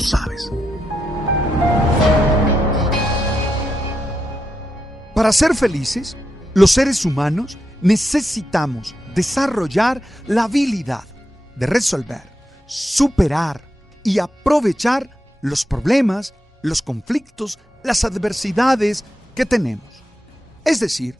Sabes. Para ser felices, los seres humanos necesitamos desarrollar la habilidad de resolver, superar y aprovechar los problemas, los conflictos, las adversidades que tenemos. Es decir,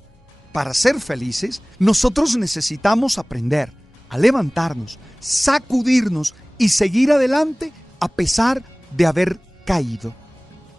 para ser felices, nosotros necesitamos aprender a levantarnos, sacudirnos y seguir adelante a pesar de haber caído.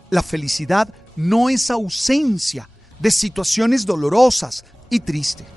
La felicidad no es ausencia de situaciones dolorosas y tristes.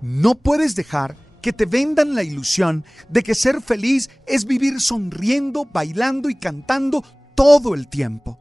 No puedes dejar que te vendan la ilusión de que ser feliz es vivir sonriendo, bailando y cantando todo el tiempo,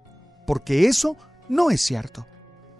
porque eso no es cierto.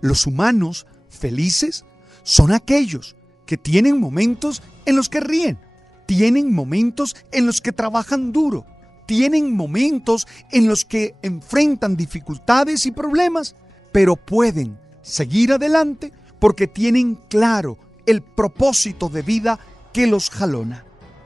Los humanos felices son aquellos que tienen momentos en los que ríen, tienen momentos en los que trabajan duro, tienen momentos en los que enfrentan dificultades y problemas, pero pueden seguir adelante porque tienen claro el propósito de vida que los jalona.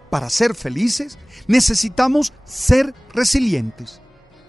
Para ser felices necesitamos ser resilientes.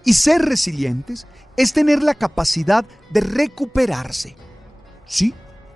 Y ser resilientes es tener la capacidad de recuperarse. Sí,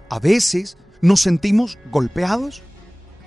a veces nos sentimos golpeados,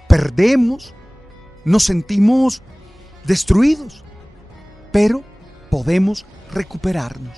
perdemos, nos sentimos destruidos, pero podemos recuperarnos.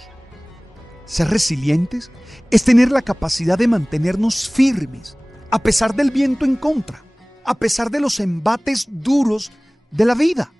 Ser resilientes es tener la capacidad de mantenernos firmes a pesar del viento en contra, a pesar de los embates duros de la vida.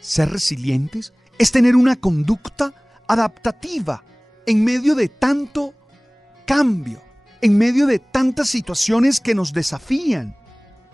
Ser resilientes es tener una conducta adaptativa en medio de tanto cambio, en medio de tantas situaciones que nos desafían,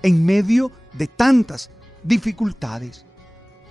en medio de tantas dificultades.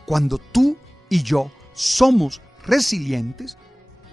Cuando tú y yo somos resilientes,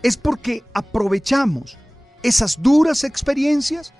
es porque aprovechamos esas duras experiencias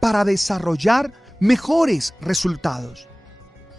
para desarrollar mejores resultados,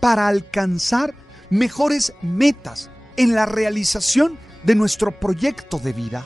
para alcanzar mejores metas en la realización de nuestro proyecto de vida.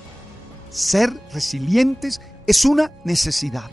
Ser resilientes es una necesidad.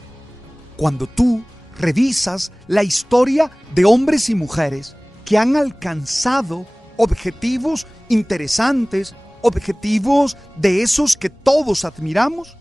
Cuando tú revisas la historia de hombres y mujeres que han alcanzado objetivos interesantes, objetivos de esos que todos admiramos,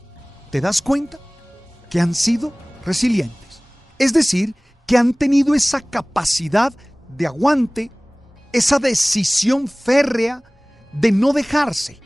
te das cuenta que han sido resilientes. Es decir, que han tenido esa capacidad de aguante, esa decisión férrea de no dejarse,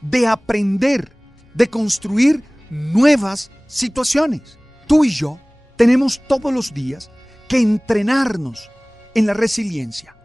de aprender, de construir nuevas situaciones. Tú y yo tenemos todos los días que entrenarnos en la resiliencia,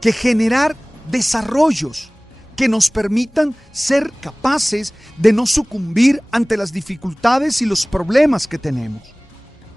que generar desarrollos que nos permitan ser capaces de no sucumbir ante las dificultades y los problemas que tenemos.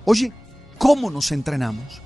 Oye, ¿cómo nos entrenamos?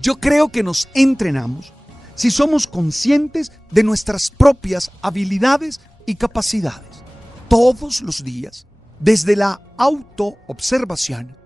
Yo creo que nos entrenamos si somos conscientes de nuestras propias habilidades y capacidades. Todos los días, desde la autoobservación,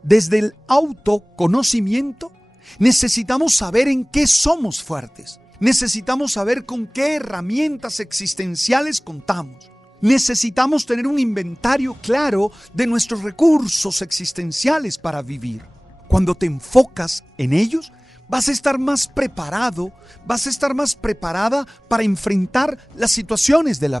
desde el autoconocimiento, necesitamos saber en qué somos fuertes Necesitamos saber con qué herramientas existenciales contamos. Necesitamos tener un inventario claro de nuestros recursos existenciales para vivir. Cuando te enfocas en ellos, vas a estar más preparado, vas a estar más preparada para enfrentar las situaciones de la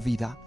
vida.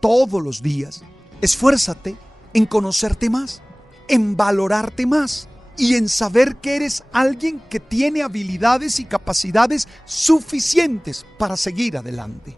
Todos los días, esfuérzate en conocerte más, en valorarte más y en saber que eres alguien que tiene habilidades y capacidades suficientes para seguir adelante.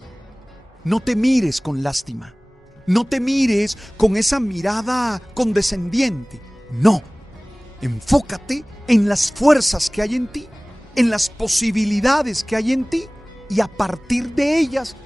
no te mires con lástima. No te mires con esa mirada condescendiente. No. Enfócate en las fuerzas que hay en ti, en las posibilidades que hay en ti y a partir de ellas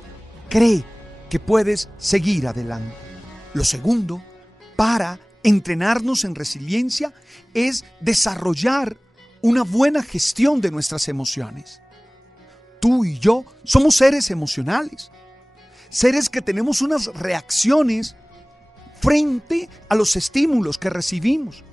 cree que puedes seguir adelante. Lo segundo, para entrenarnos en resiliencia, es desarrollar una buena gestión de nuestras emociones. Tú y yo somos seres emocionales, seres que tenemos unas reacciones frente a los estímulos que recibimos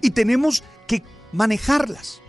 y tenemos que manejarlas.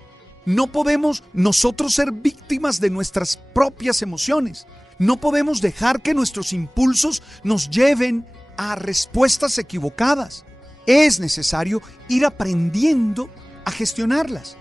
No podemos nosotros ser víctimas de nuestras propias emociones. No podemos dejar que nuestros impulsos nos lleven a respuestas equivocadas. Es necesario ir aprendiendo a gestionarlas.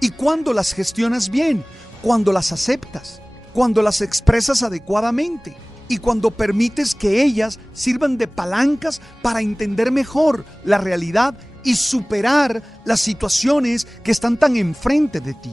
Y cuando las gestionas bien, cuando las aceptas, cuando las expresas adecuadamente y cuando permites que ellas sirvan de palancas para entender mejor la realidad y superar las situaciones que están tan enfrente de ti.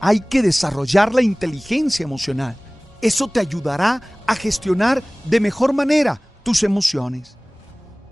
Hay que desarrollar la inteligencia emocional. Eso te ayudará a gestionar de mejor manera tus emociones.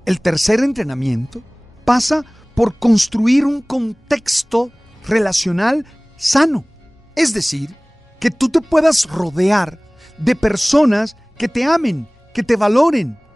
El tercer entrenamiento pasa por construir un contexto relacional sano. Es decir, que tú te puedas rodear de personas que te amen, que te valoren.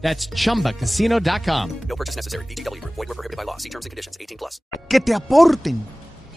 That's chumbacasino.com. No purchase necessary. BGW. Void were prohibited by law. See terms and conditions. 18 plus. que te aporten,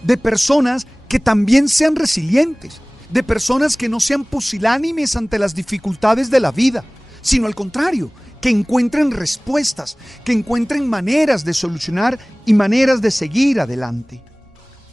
de personas que también sean resilientes, de personas que no sean pusilánimes ante las dificultades de la vida, sino al contrario, que encuentren respuestas, que encuentren maneras de solucionar y maneras de seguir adelante.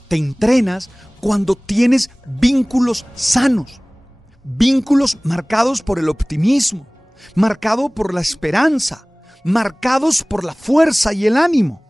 Te entrenas cuando tienes vínculos sanos, vínculos marcados por el optimismo, marcado por la esperanza, marcados por la fuerza y el ánimo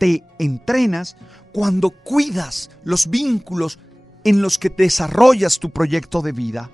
te entrenas cuando cuidas los vínculos en los que desarrollas tu proyecto de vida.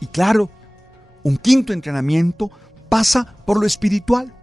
Y claro, un quinto entrenamiento pasa por lo espiritual.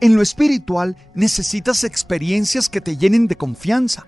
En lo espiritual necesitas experiencias que te llenen de confianza.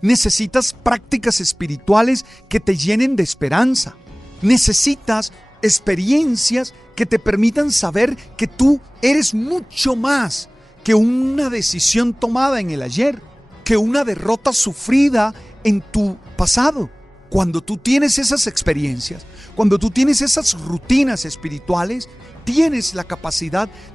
Necesitas prácticas espirituales que te llenen de esperanza. Necesitas experiencias que te permitan saber que tú eres mucho más que una decisión tomada en el ayer, que una derrota sufrida en tu pasado. Cuando tú tienes esas experiencias, cuando tú tienes esas rutinas espirituales, tienes la capacidad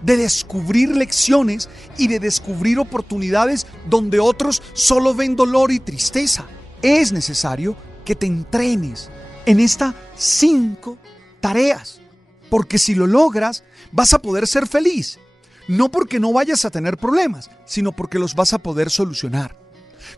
de descubrir lecciones y de descubrir oportunidades donde otros solo ven dolor y tristeza. Es necesario que te entrenes en estas cinco tareas, porque si lo logras, vas a poder ser feliz no porque no vayas a tener problemas, sino porque los vas a poder solucionar.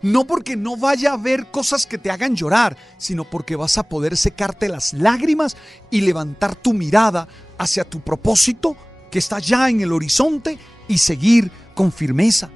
No porque no vaya a haber cosas que te hagan llorar, sino porque vas a poder secarte las lágrimas y levantar tu mirada hacia tu propósito que está ya en el horizonte y seguir con firmeza.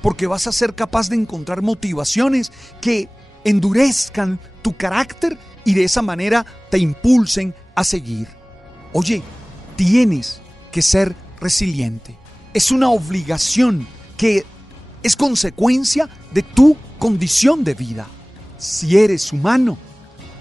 Porque vas a ser capaz de encontrar motivaciones que endurezcan tu carácter y de esa manera te impulsen a seguir. Oye, tienes que ser resiliente. Es una obligación que es consecuencia de tu condición de vida. Si eres humano,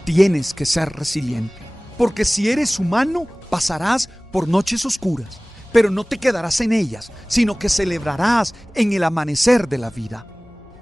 tienes que ser resiliente. Porque si eres humano, pasarás por noches oscuras, pero no te quedarás en ellas, sino que celebrarás en el amanecer de la vida.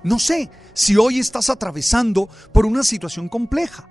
No sé si hoy estás atravesando por una situación compleja.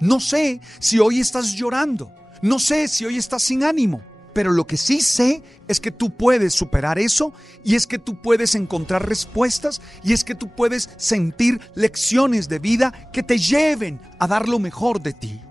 No sé si hoy estás llorando. No sé si hoy estás sin ánimo. Pero lo que sí sé es que tú puedes superar eso y es que tú puedes encontrar respuestas y es que tú puedes sentir lecciones de vida que te lleven a dar lo mejor de ti.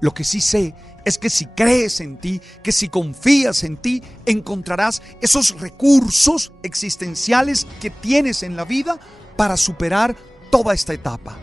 Lo que sí sé es que si crees en ti, que si confías en ti, encontrarás esos recursos existenciales que tienes en la vida para superar toda esta etapa.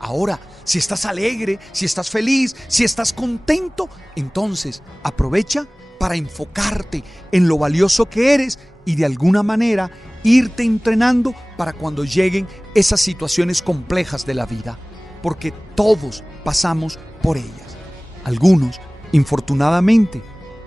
Ahora, si estás alegre, si estás feliz, si estás contento, entonces aprovecha para enfocarte en lo valioso que eres y de alguna manera irte entrenando para cuando lleguen esas situaciones complejas de la vida, porque todos pasamos por ellas. Algunos, infortunadamente,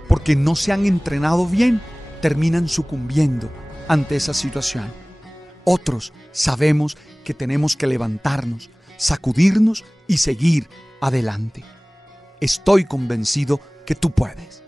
porque no se han entrenado bien, terminan sucumbiendo ante esa situación. Otros sabemos que tenemos que levantarnos, sacudirnos y seguir adelante. Estoy convencido que tú puedes,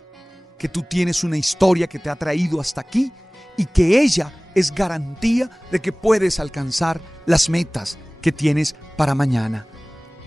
que tú tienes una historia que te ha traído hasta aquí y que ella es garantía de que puedes alcanzar las metas que tienes para mañana.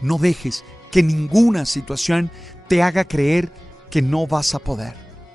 No dejes que ninguna situación te haga creer que no vas a poder.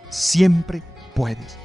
Siempre puedes.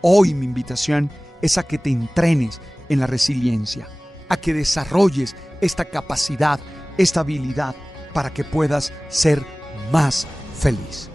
Hoy mi invitación es a que te entrenes en la resiliencia, a que desarrolles esta capacidad, esta habilidad para que puedas ser más feliz.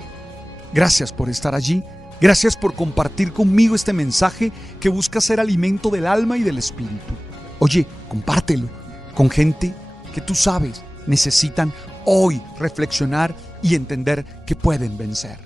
Gracias por estar allí. Gracias por compartir conmigo este mensaje que busca ser alimento del alma y del espíritu. Oye, compártelo con gente que tú sabes necesitan hoy reflexionar y entender que pueden vencer.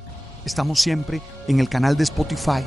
Estamos siempre en el canal de Spotify,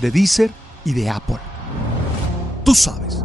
de Deezer y de Apple. Tú sabes.